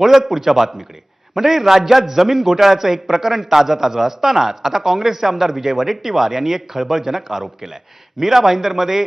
वळूयात पुढच्या बातमीकडे. म्हणजे राज्यात जमीन घोटाळ्याचं एक प्रकरण ताजं ताजं असतानाच आता काँग्रेसचे आमदार विजय वडेट्टीवार यांनी एक खळबळजनक आरोप केलाय. मीरा भाईंदरमध्ये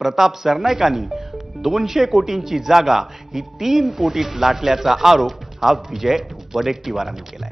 प्रताप सरनाईकांनी दोनशे कोटींची जागा ही तीन कोटीत लाटल्याचा आरोप हा विजय वडेट्टीवारांनी केलाय.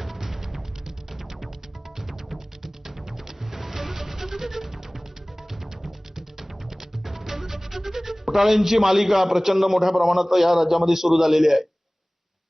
घोटाळ्यांची मालिका प्रचंड मोठ्या प्रमाणात या राज्यामध्ये सुरू झालेली आहे.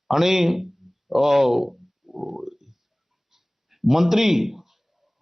आणि मंत्री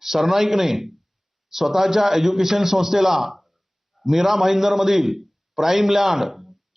सरनाईकने स्वतःच्या एज्युकेशन संस्थेला मीरा भाईंदर मधील प्राईम लँड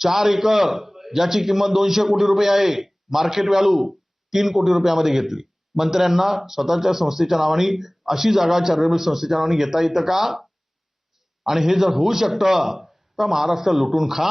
चार एकर ज्याची किंमत दोनशे कोटी रुपये आहे मार्केट व्हॅल्यू तीन कोटी रुपयामध्ये घेतली. मंत्र्यांना स्वतःच्या संस्थेच्या नावाने अशी जागा चॅरिटेबल संस्थेच्या नावाने घेता येतं का? आणि हे जर होऊ शकतं तर महाराष्ट्र लुटून खा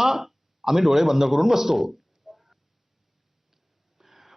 आम्ही डोळे बंद करून बसतो.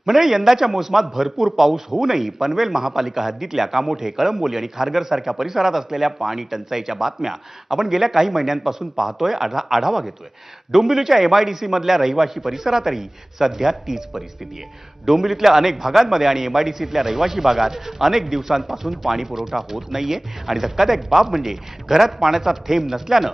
म्हणजे यंदाच्या मोसमात भरपूर पाऊस होऊनही पनवेल महापालिका हद्दीतल्या कामोठे कळंबोली आणि खारघर सारख्या परिसरात असलेल्या पाणी टंचाईच्या बातम्या आपण गेल्या काही महिन्यांपासून पाहतोय आढा आढावा घेतोय. डोंबिवलीच्या एम आय डी सीमधल्या रहिवाशी परिसरातही सध्या तीच परिस्थिती आहे. डोंबिवलीतल्या अनेक भागांमध्ये आणि एम आय डी सीतल्या रहिवाशी भागात अनेक दिवसांपासून पाणी पुरवठा होत नाहीये. आणि धक्कादायक बाब म्हणजे घरात पाण्याचा थेंब नसल्यानं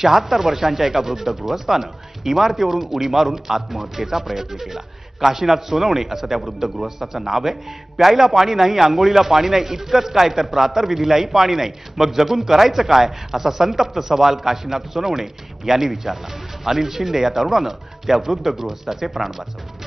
शहात्तर वर्षांच्या एका वृद्ध गृहस्थानं इमारतीवरून उडी मारून आत्महत्येचा प्रयत्न केला. काशीनाथ सोनवणे असं त्या वृद्ध गृहस्थाचं नाव आहे. प्यायला पाणी नाही आंघोळीला पाणी नाही इतकंच काय तर प्रातर्विधीलाही पाणी नाही. मग जगून करायचं काय? असा संतप्त सवाल काशीनाथ सोनवणे यांनी विचारला. अनिल शिंदे या तरुणानं त्या वृद्ध गृहस्थाचे प्राण वाचवले.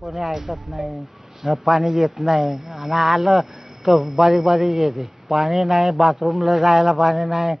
कोणी ऐकत नाही पाणी येत नाही. आणि आलं तर बारीक बारीक येते. पाणी नाही बाथरूमला जायला पाणी नाही.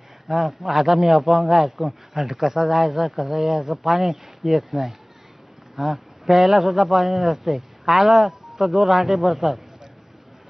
आता मी अपंग आहे. कसं जायचं कसं यायचं? पाणी येत नाही. हां? प्यायला सुद्धा पाणी नसते. आलं तर दोन हाटे भरतात.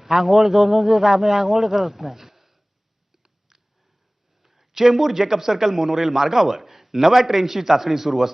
आंघोळ दोन दोन दिवस आम्ही आंघोळ करत नाही. चेंबूर जेकब सर्कल मोनोरेल मार्गावर नव्या ट्रेनची चाचणी सुरू असते.